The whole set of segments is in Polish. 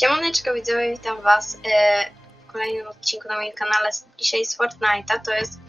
Siemaneczko widzowie, witam was e, w kolejnym odcinku na moim kanale dzisiaj z Fortnite'a. To jest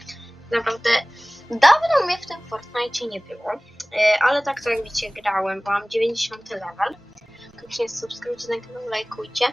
naprawdę dawno mnie w tym Fortnite nie było, e, ale tak to jak widzicie grałem, bo mam 90 level. Koniecznie subskrybujcie ten kanał, lajkujcie,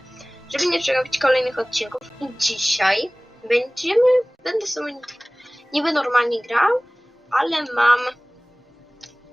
żeby nie przegapić kolejnych odcinków. I dzisiaj będziemy, będę sobie niby normalnie grał, ale mam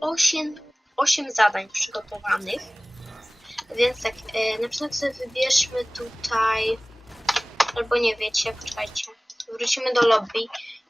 8, 8 zadań przygotowanych. Więc tak, e, na przykład sobie wybierzmy tutaj, albo nie wiecie, poczekajcie, wrócimy do lobby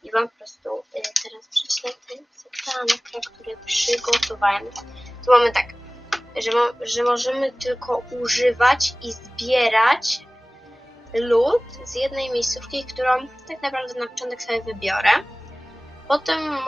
i wam po prostu e, teraz przeczytam ten zaplanek, który przygotowałem. Tu mamy tak, że, mo że możemy tylko używać i zbierać lód z jednej miejscówki, którą tak naprawdę na początek sobie wybiorę. Potem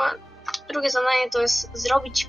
drugie zadanie to jest zrobić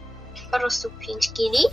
po prostu 5 kili.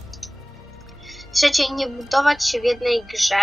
Trzecie, nie budować się w jednej grze.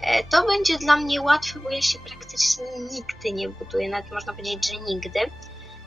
E, To będzie dla mnie łatwe, bo ja się praktycznie nigdy nie buduję, nawet można powiedzieć, że nigdy.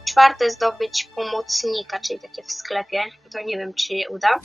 Czwarte, zdobyć pomocnika, czyli takie w sklepie. To nie wiem, czy się uda.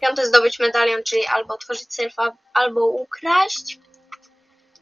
Piąte, zdobyć medalion, czyli albo otworzyć selfa, albo ukraść.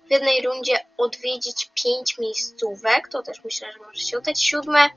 W jednej rundzie odwiedzić pięć miejscówek, to też myślę, że może się udać. Siódme,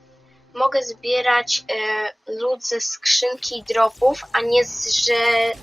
mogę zbierać e, lód ze skrzynki dropów, a nie z, że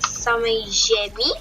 z samej ziemi.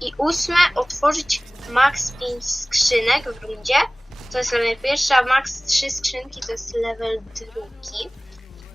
I ósme, otworzyć max 5 skrzynek w rundzie. To jest level pierwszy, a max 3 skrzynki to jest level drugi.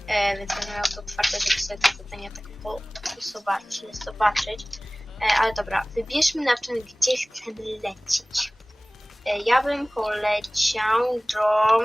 E, więc będę miał to otwarte, żeby sobie te zadania tak po zobaczyć, zobaczyć. E, ale dobra, wybierzmy na przykład, gdzie chcemy lecieć. E, ja bym poleciał do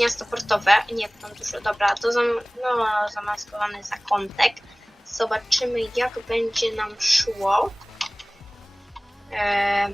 miasto portowe, nie tam dużo, dobra, to zam, no, zamaskowany zakątek. Zobaczymy, jak będzie nam szło. E,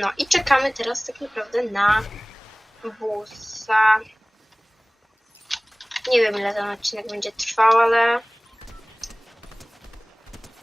no i czekamy teraz tak naprawdę na busa. Nie wiem, ile ten odcinek będzie trwał, ale...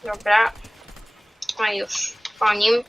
Dobra. A już, po nim.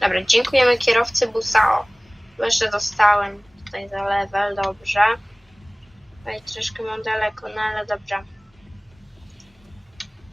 Dobra, dziękujemy kierowcy busa. O, jeszcze dostałem tutaj za level, dobrze. Tutaj troszkę mam daleko, no ale dobra.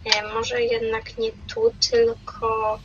Nie, może jednak nie tu, tylko...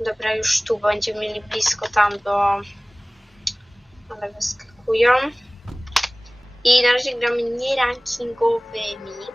Dobra, już tu będziemy mieli blisko tam do... Ale wyskakują. I na razie gramy nie rankingowymi.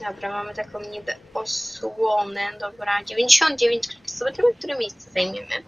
Dobra, mamy taką niby osłonę. Dobra, 99 Zobaczymy, które miejsce zajmiemy.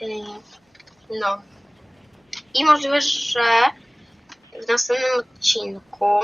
Yy, No. I możliwe, że w następnym odcinku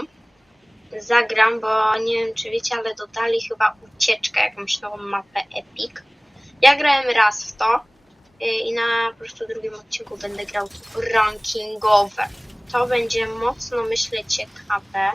zagram, bo nie wiem, czy wiecie, ale dodali chyba ucieczkę, jakąś nową mapę Epic. Ja grałem raz w to yy, i na po prostu drugim odcinku będę grał rankingowe. To będzie mocno, myślę, ciekawe.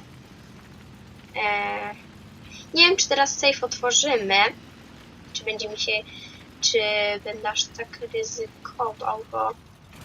Eee, nie wiem, czy teraz safe otworzymy. Czy będzie mi się. Czy będę aż tak ryzykował, bo.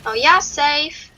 No ja safe.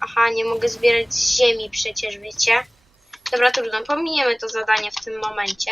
Aha, nie mogę zbierać ziemi przecież, wiecie. Dobra, trudno, pominiemy to zadanie w tym momencie.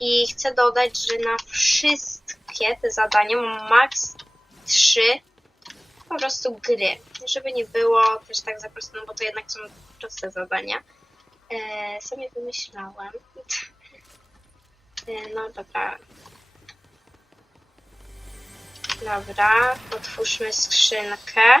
I chcę dodać, że na wszystkie te zadania mam max 3 po prostu gry. Żeby nie było też tak za prosto, no bo to jednak są proste zadania. Eee, sobie wymyślałem. Eee, no dobra. Dobra, otwórzmy skrzynkę.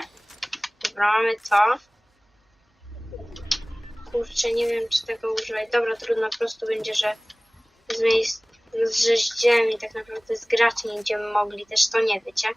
Dobra, mamy to. Kurczę, nie wiem czy tego używać. Dobra, trudno, po prostu będzie, że z miejsc, że ziemi tak naprawdę z graczy nie będziemy mogli, też to nie wiecie.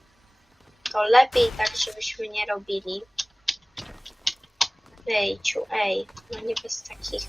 To lepiej tak, żebyśmy nie robili. Ejciu, ej, no nie bez takich.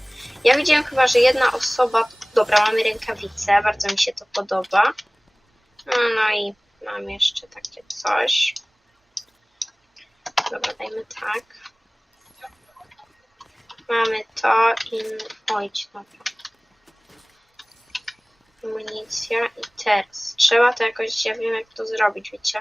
Ja widziałem chyba, że jedna osoba... Dobra, mamy rękawice, bardzo mi się to podoba. No, no i mam jeszcze takie coś. Dobra, dajmy tak. Mamy to i... Oj, dobra. Amunicja i teraz. Trzeba to jakoś, ja wiem jak to zrobić, wiecie.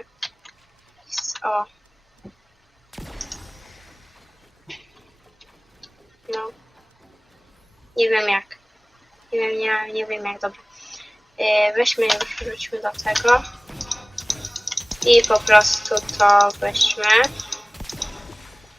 O. No. Nie wiem jak. Nie wiem, nie, nie wiem jak, dobra. Yy, weźmy już, wróćmy do tego. I po prostu to weźmy.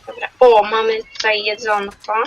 Dobra. O, mamy tutaj jedzonko.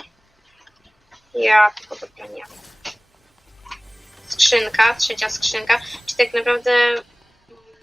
Ja, dobra, nie. Skrzynka, trzecia skrzynka. Czy tak naprawdę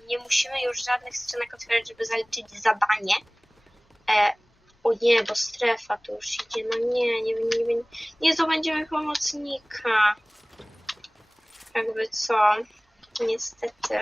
nie musimy już żadnych skrzynek otwierać, żeby zaliczyć zadanie? E, o nie, bo strefa tu już idzie. No nie, nie, nie, nie, nie zdobędziemy pomocnika. Jakby co? Niestety.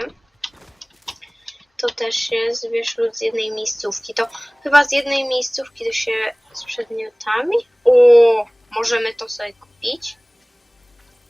To też jest, wiesz, lud z jednej miejscówki. To chyba z jednej miejscówki to się z przedmiotami. O, możemy to sobie kupić.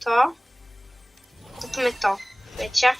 To. Kupmy to, wiecie?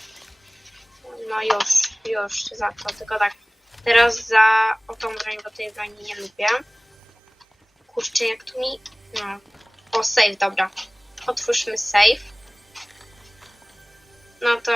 No już, już za to, tylko tak. Teraz za o tą broń, bo tej broni nie lubię. Kurczę, jak tu mi... No. O, save, dobra. Otwórzmy save. No to...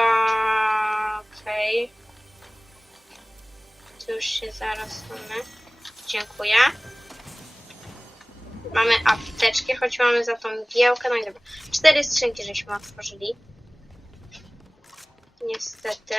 Okej. Tu już się zaraz mamy. Dziękuję. Mamy apteczkę, choć mamy za tą giełkę. No i dobra. Cztery skrzynki żeśmy otworzyli. Niestety.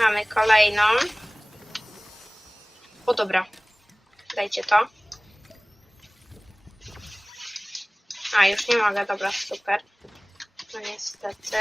Mamy kolejną. O dobra. Dajcie to. A, już nie mogę, dobra, super. No niestety.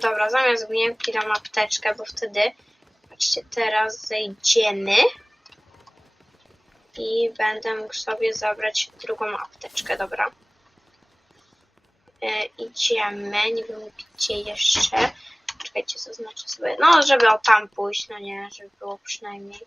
Dobra, zamiast gniewki dam apteczkę, bo wtedy, patrzcie, teraz zejdziemy i będę mógł sobie zabrać drugą apteczkę, dobra. E, idziemy, nie wiem gdzie jeszcze. Czekajcie, zaznaczę sobie. No, żeby o tam pójść, no nie, żeby było przynajmniej.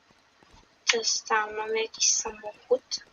To jest tam, mamy jakiś samochód.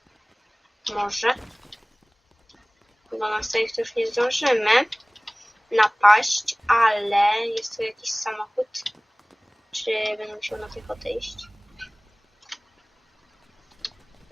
Może. Bo na safe to już nie zdążymy napaść, ale jest tu jakiś samochód. Czy będę musiał na tych odejść?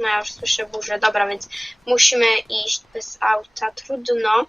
No ja już słyszę burzę. Dobra, więc musimy iść bez auta. Trudno.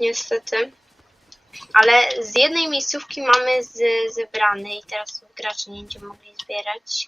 Niestety. Ale z jednej miejscówki mamy z, zebrany i teraz gracze nie będziemy mogli zbierać.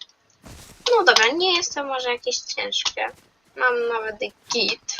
No dobra, nie jest to może jakieś ciężkie. Mam nawet git.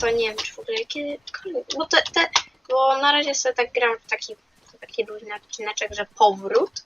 To nie wiem, czy w ogóle kiedykolwiek... Bo, te, te, bo na razie sobie tak gram w taki, taki luźny odcineczek, że powrót.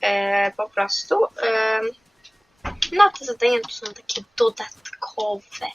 E, po prostu. E, no te zadania to są takie dodatkowe.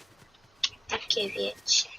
Takie wiecie.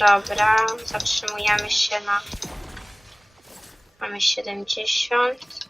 Dobra, zatrzymujemy się na... Mamy 70.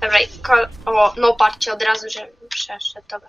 Dobra, kol... O, no patrzcie, od razu, że przeszedł, dobra.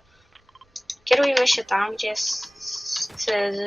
Kierujmy się tam, gdzie jest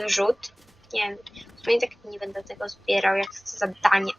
rzut. Nie w sumie tak nie będę tego zbierał, jak to zadanie.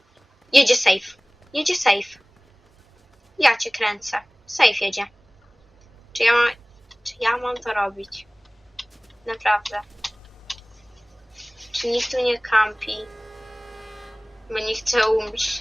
Jedzie safe. Jedzie safe. Ja cię kręcę. Safe jedzie. Czy ja mam... Czy ja mam to robić? Naprawdę. Czy nikt tu nie kampi? Bo nie chce umrzeć.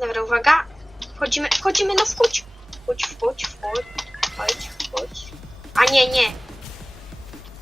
Dobra, uwaga. Wchodzimy, wchodzimy, no wchodź. Wchodź, wchodź, wchodź. Wchodź, wchodź. A nie, nie.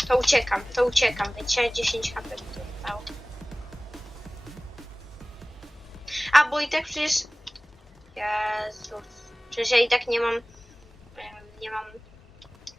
To uciekam, to uciekam. Wiecie, 10 HP zostało. A, bo i tak przecież... Jezus. Przecież ja i tak nie mam... Nie mam...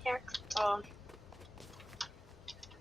Jak to...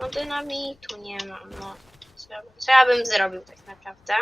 No dynamitu nie mam, no. Co ja, co ja bym zrobił tak naprawdę?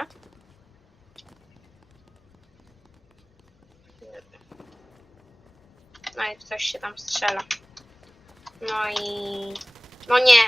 No i ktoś się tam strzela. No i... No nie!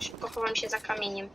Szybko chowam się za kamieniem.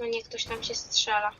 No nie, ktoś tam się strzela.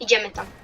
Idziemy tam.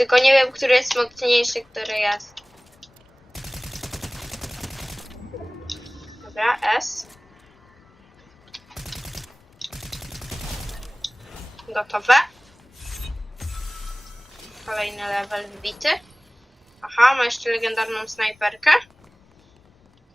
Tylko nie wiem, który jest mocniejszy, który jest. Dobra, S. Gotowe. Kolejny level wbity. Aha, ma jeszcze legendarną snajperkę.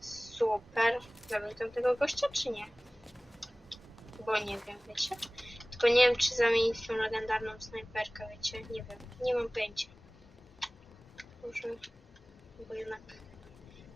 Super. Zabił tam tego gościa, czy nie? Bo nie wiem, wiecie? Tylko nie wiem, czy zamienić tą legendarną snajperkę, wiecie? Nie wiem. Nie mam pojęcia. Może... Bo jednak...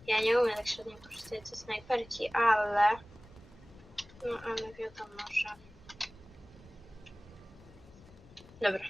Ja nie umiem tak średnio korzystać ze snajperki, ale... No, ale wiadomo, że... Dobra.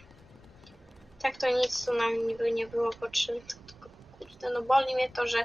Tak to nic tu nam niby nie było potrzebne. Tylko naprawdę, no boli mnie to, że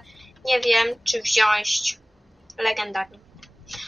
nie wiem, czy wziąć legendarny.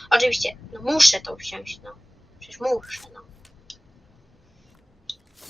Oczywiście, no muszę to wziąć, no. Przecież muszę, no.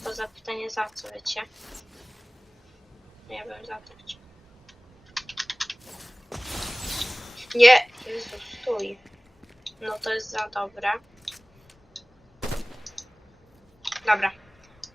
To zapytanie za co, wiecie? Nie wiem, za to chciał. Nie! Jezu, stój. No to jest za dobre. Dobra.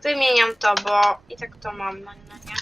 Wymieniam to, bo i tak to mam, no, no nie?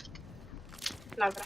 Dobra.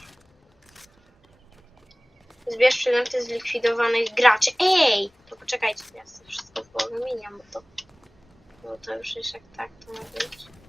Zbierz przedmioty zlikwidowanych graczy. Ej! To poczekajcie, ja sobie wszystko wymieniam, bo to... Bo to już jest jak tak to ma być.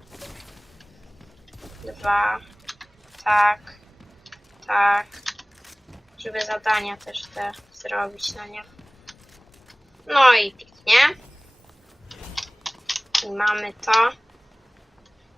Dwa. Tak. Tak. Żeby zadania też te zrobić na nie. No i pięknie. I mamy to.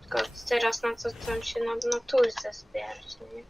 Tylko teraz na co tam się na naturce zbierać, no nie?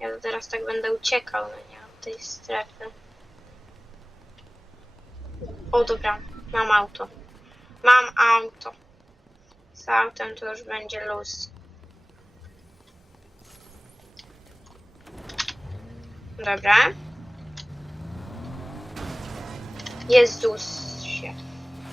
Ja teraz tak będę uciekał, no nie? Od tej strefy. O dobra, mam auto. Mam auto. Z autem to już będzie luz. Dobra. Jezusie.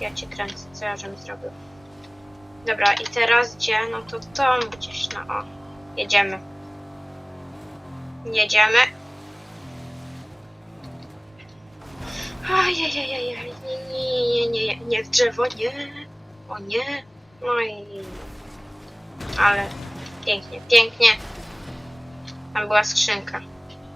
Ja cię kręcę, co ja żem zrobił. Dobra, i teraz gdzie? No to tam gdzieś, no o. Jedziemy. Jedziemy. Ajajajajaj, nie, nie, nie, nie, nie drzewo, nie. O nie. No i... Ale pięknie, pięknie. Tam była skrzynka.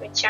Wiecie?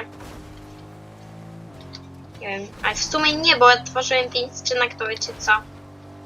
Nie wiem, ale w sumie nie, bo otworzyłem pięć skrzynek, to wiecie co?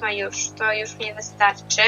To już, to już mi wystarczy.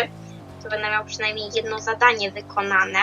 To będę miał przynajmniej jedno zadanie wykonane.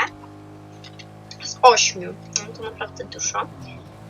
Z ośmiu. No to naprawdę dużo.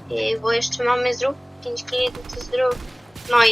I, bo jeszcze mamy zrób 5 klientów, to zrób. No i,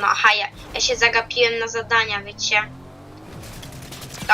no aha, ja, ja się zagapiłem na zadania, wiecie.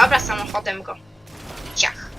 Dobra, samochodem go. Ciach.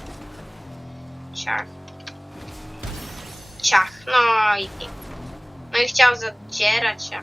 Ciach. Ciach. No i. No i chciał zadzierać się.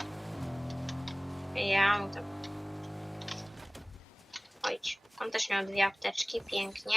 Ja mu tak. Ojć. On też miał dwie apteczki, pięknie.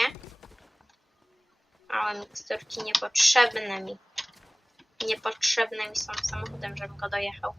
Małe miksturki niepotrzebne mi. Niepotrzebne mi są samochodem, żebym go dojechał.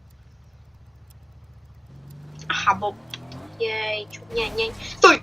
Aha, bo... Jejciu, nie, nie. Stój!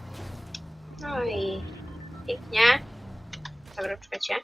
No i... Pięknie. Dobra, czekajcie.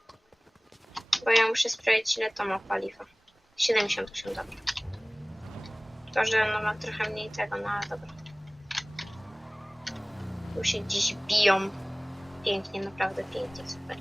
Bo ja muszę sprawdzić, ile to ma paliwa. 78, dobra. To, że ono ma trochę mniej tego, no ale dobra. Tu się gdzieś biją. Pięknie, naprawdę pięknie, super.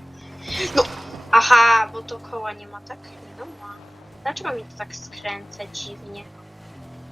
No, aha, bo to koła nie ma tak? No ma. Dlaczego mi to tak skręca dziwnie?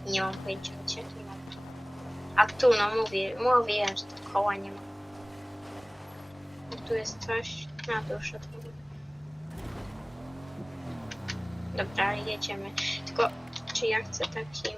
Nie mam pojęcia, gdzie tu mam. A tu, no mówię, mówiłem, że to koła nie ma. Tu jest coś. A, tu odchodzę. Dobra, jedziemy. Tylko, czy ja chcę takim...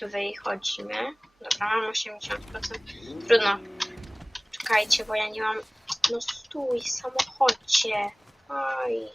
Wychodzimy. Dobra, mam 80%. Trudno. Czekajcie, bo ja nie mam... No stój, samochodzie. Oj.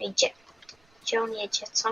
Idzie. Gdzie on jedzie, co?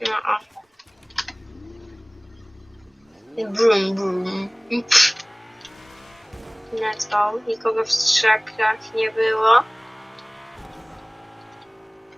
No o. Brum, brum. Let's go. Nikogo w strzakach nie było.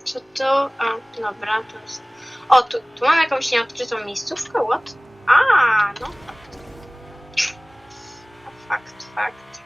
Co to? A, dobra, to jest... O, tu, tu mam jakąś nieodkrytą miejscówkę, what? A, no fakt. Fakt, fakt.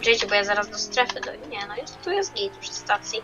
Czekajcie, bo ja zaraz do strefy do... Nie, no jest, tu jest gate przy stacji.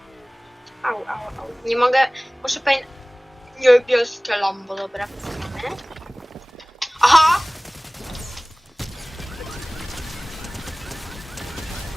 Au, au, au. Nie mogę... Muszę pamiętać... Niebieskie lambo, dobra, mamy. Aha!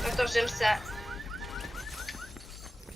No to żem.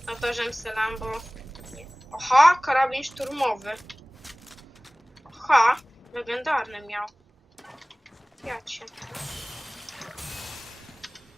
No to żem lambo... Aha, karabin szturmowy. Aha, legendarny miał. Ja cię.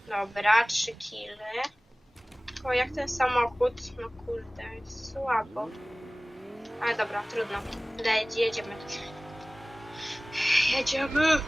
Dobra, trzy kile. O, jak ten samochód? No kurde, słabo. Ale dobra, trudno. Leć, jedziemy. Jedziemy!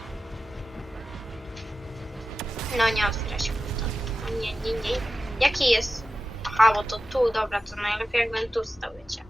No nie otwiera się to. Nie, nie, nie. Jaki jest? Aha, bo to tu, dobra, to najlepiej jakbym tu stał, wiecie.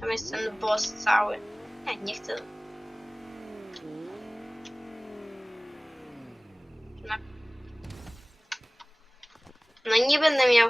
Tam jest ten boss cały. Nie, nie chcę. No, no nie będę miał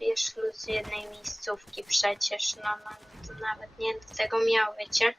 wiesz, z jednej miejscówki przecież, no, no to nawet nie tego miał, wiecie?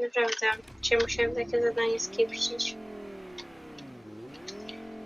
Naprawdę, czy musiałem takie zadanie skipcić?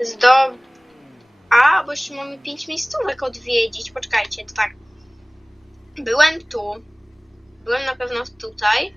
Zdob... A, bo jeszcze mamy pięć miejscówek odwiedzić. Poczekajcie, to tak. Byłem tu. Byłem na pewno tutaj.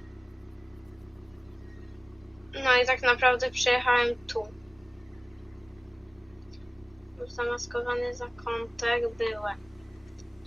No i tak naprawdę przyjechałem tu. Był zamaskowany zakątek, byłem.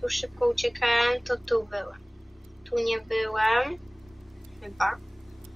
Tu szybko uciekałem, to tu byłem. Tu nie byłem. Chyba.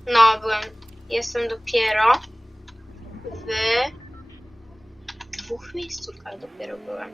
No, byłem. Jestem dopiero w dwóch miejscówkach dopiero byłem.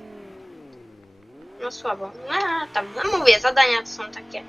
No słabo. No tam, no mówię, zadania to są takie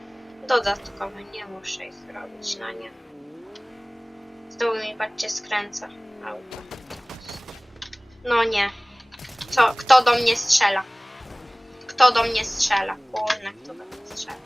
dodatkowe, nie muszę ich robić, no nie. Znowu mi patrzcie skręca auto. No nie. Co? Kto do mnie strzela? Kto do mnie strzela? Kurna, kto do mnie strzela?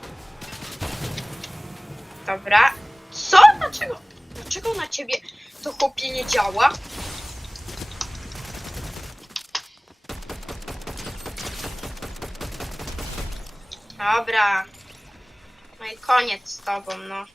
Dobra. Co? Dlaczego? Dlaczego na ciebie to chłopie nie działa? Dobra. No i koniec z tobą, no.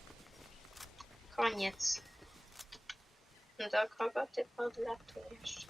Koniec. Do kogo ty podlatujesz?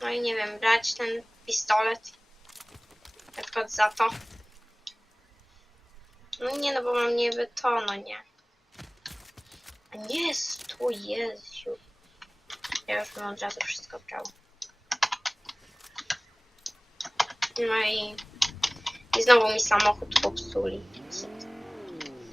No i nie wiem, brać ten pistolet. Na za to. No nie, no bo mam niby to, no nie. Nie tu, Jezu. Ja już bym od razu wszystko brał. No i... I znowu mi samochód popsuli.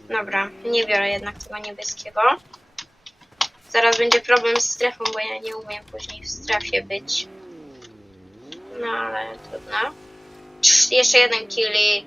Dobra, nie biorę jednak tego niebieskiego. Zaraz będzie problem z strefą, bo ja nie umiem później w strefie być. No ale trudno. Cz, Jeszcze jeden kill i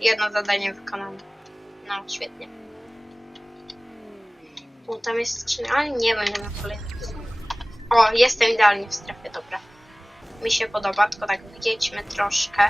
jedno zadanie wykonane. No, świetnie. O, tam jest skrzynia, ale nie będę na kolejny. O, jestem idealnie w strefie, dobra. Mi się podoba, tylko tak wjedźmy troszkę,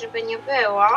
żeby nie było.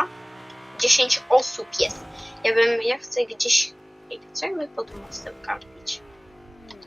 10 osób jest. Ja bym, ja chcę gdzieś, Ej, co jakby pod mostem kampić?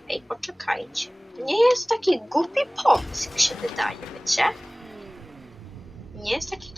Ej, poczekajcie. Nie jest taki głupi pomysł, jak się wydaje, wiecie? Nie jest taki...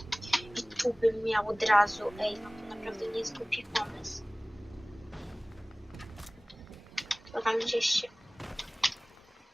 Tu bym miał od razu, ej, no to naprawdę nie jest głupi pomysł. To tam gdzieś się...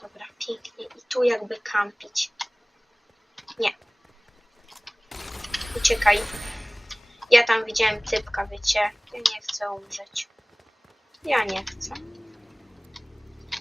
Dobra, pięknie. I tu jakby kampić. Nie. Uciekaj. Ja tam widziałem typka, wiecie? Ja nie chcę umrzeć. Ja nie chcę.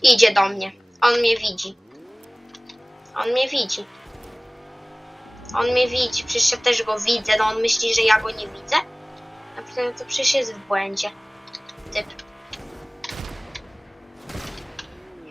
Idzie do mnie. On mnie widzi. On mnie widzi. On mnie widzi. Przecież ja też go widzę. No on myśli, że ja go nie widzę? Naprawdę to przecież jest w błędzie. Typ.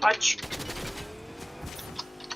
Chodź.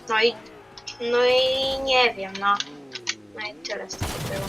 No i... No i nie wiem, no. No i tyle z tego było.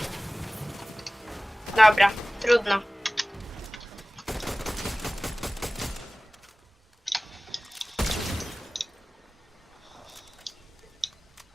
Dobra, trudno.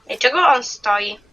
Ej, czego on stoi?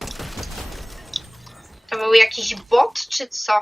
To był jakiś bot, czy co?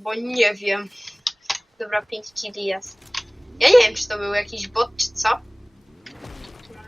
Bo nie wiem. Dobra, 5 killi jest. Ja nie wiem, czy to był jakiś bot, czy co?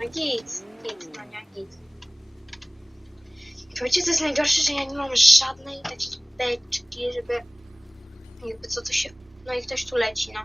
No git, git, no nie git. Wiecie, co jest najgorsze, że ja nie mam żadnej takiej beczki, żeby jakby co to się... No i ktoś tu leci, no.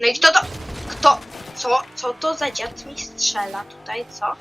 No i kto to... Kto... Co? Co to za dziad mi strzela tutaj, co?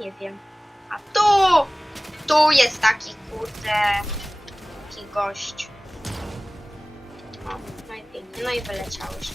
Nie wiem. A tu! Tu jest taki, kurde... Taki gość. O, no i. No i wyleciałeś.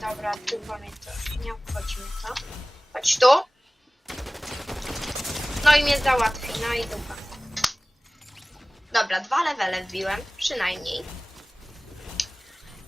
Dobra, tu mnie to nie obchodzi mnie to. Chodź tu. No i mnie załatwi, no i dupa. Dobra, dwa levele wbiłem, przynajmniej.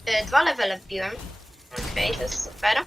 E, dwa levele wbiłem. Okej, to jest super.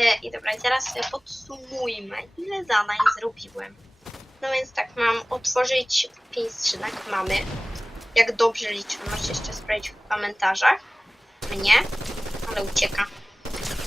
E, I dobra, teraz podsumujmy, ile zadań zrobiłem. No więc tak, mam otworzyć pięć skrzynek, mamy. Jak dobrze liczę, możecie jeszcze sprawdzić w komentarzach. Mnie, ale ucieka.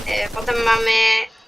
E, Potem mamy,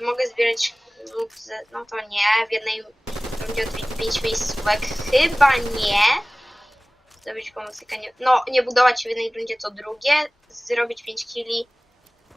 mogę zbierać lub, no to nie, w jednej będzie odwiedzić 5 miejscówek, chyba nie. Zdobyć pomocnika, nie, no nie budować w jednej rundzie to drugie, zrobić 5 kili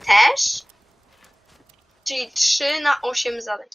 też, czyli 3 na 8 zadań.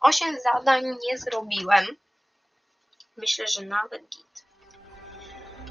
8 zadań nie zrobiłem. Myślę, że nawet git.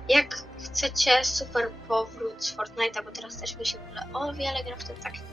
Jak chcecie super powrót z Fortnite'a, bo teraz też mi się w ogóle o wiele gra w tym tak mm,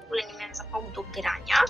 w ogóle nie miałem zapału do grania,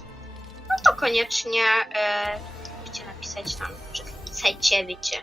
no to koniecznie e, możecie napisać tam, że chcecie, wiecie,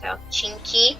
te odcinki.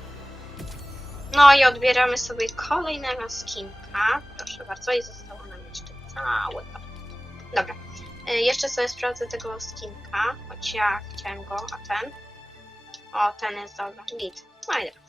No i odbieramy sobie kolejnego skinka. Proszę bardzo, i zostało całe to. Dobra. E, Jeszcze sobie sprawdzę tego skinka, choć ja chciałem go, a ten? O, ten jest dobry, git. No i dobra.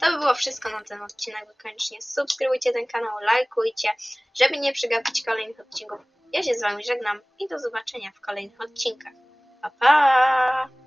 To by było wszystko na ten odcinek. Wy Koniecznie subskrybujcie ten kanał, lajkujcie, żeby nie przegapić kolejnych odcinków. Ja się z Wami żegnam i do zobaczenia w kolejnych odcinkach. Pa, pa!